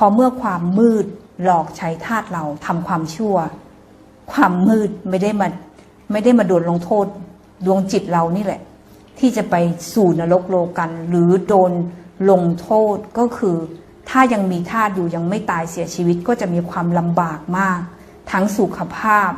พอเมื่อความมืดหลอกใช้ธาตุเราทำความชั่ว ความมืดไม่ได้มาไม่ได้มาโดนลงโทษดวงจิตเรานี่แหละ ที่จะไปสู่นรกโลกันหรือโดนลงโทษก็คือ ถ้ายังมีธาตุอยู่ยังไม่ตายเสียชีวิตก็จะมีความลำบากมาก ทั้งสุขภาพ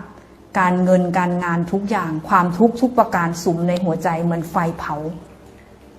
การเงินการงานทุกอย่างความทุกข์ทุกประการสุมในหัวใจเหมือนไฟเผา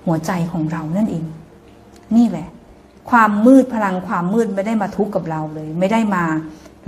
หัวใจของเรานั่นเอง นี่แหละ ความมืดพลังความมืดไม่ได้มาทุกข์กับเราเลย ไม่ได้มา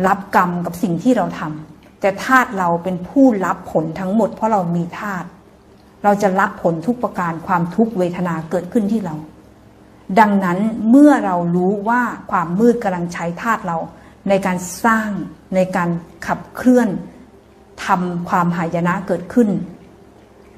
รับกรรมกับสิ่งที่เราทำแต่ธาตุเราเป็นผู้รับผลทั้งหมด เพราะเรามีธาตุเราจะรับผลทุกประการความทุกขเวทนาเกิดขึ้นที่เรา ดังนั้นเมื่อเรารู้ว่าความมืดกำลังใช้ธาตุเรา ในการสร้างในการขับเคลื่อนทำความหายนะเกิดขึ้น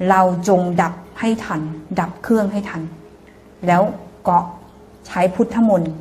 เราจงดับให้ทัน ดับเครื่องให้ทัน แล้วเก็ ใช้พุทธมนต์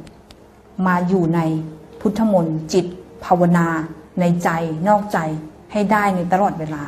มาอยู่ในพุทธมนต์จิตภาวนา ในใจนอกใจให้ได้ในตลอดเวลา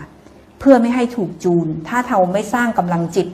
เพื่อไม่ให้ถูกจูน ถ้าเราไม่สร้างกำลังจิต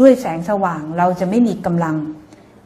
ด้วยแสงสว่างเราจะไม่มีกำลัง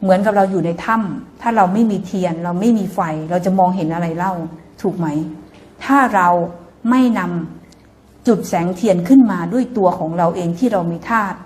เหมือนกับเราอยู่ในถ้ำถ้าเราไม่มีเทียน เราไม่มีไฟ เราจะมองเห็นอะไรเล่าถูกไหม ถ้าเราไม่นำจุดแสงเทียนขึ้นมาด้วยตัวของเราเองที่เรามีธาตุ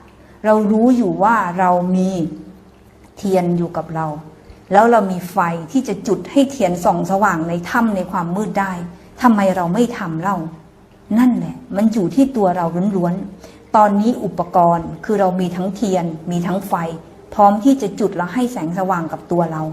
เรารู้อยู่ว่าเรามี เทียนอยู่กับเรา แล้วเรามีไฟที่จะจุดให้เทียนส่องสว่างในถ้ำในความมืดได้ทำไมเราไม่ทำเล่า นั่นแหละ มันอยู่ที่ตัวเราล้วนๆ ตอนนี้อุปกรณ์คือเรามีทั้งเทียน มีทั้งไฟ พร้อมที่จะจุดแล้วให้แสงสว่างกับตัวเรา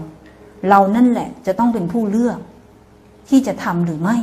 เรานั่นแหละจะต้องเป็นผู้เลือก ที่จะทำหรือไม่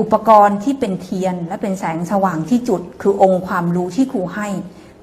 อุปกรณ์ที่เป็นเทียนและเป็นแสงสว่างที่จุด คือองค์ความรู้ที่ครูให้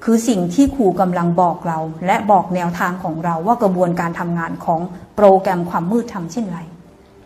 คือสิ่งที่ครูกำลังบอกเรา และบอกแนวทางของเราว่ากระบวนการทำงานของโปรแกรมความมืดทำเช่นไร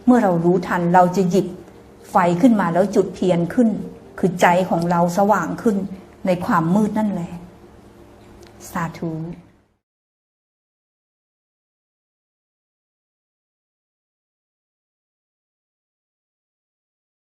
เมื่อเรารู้ทันเราจะหยิบไฟขึ้นมาแล้วจุดเทียนขึ้น คือใจของเราสว่างขึ้นในความมืดนั่นแหละ สาธุ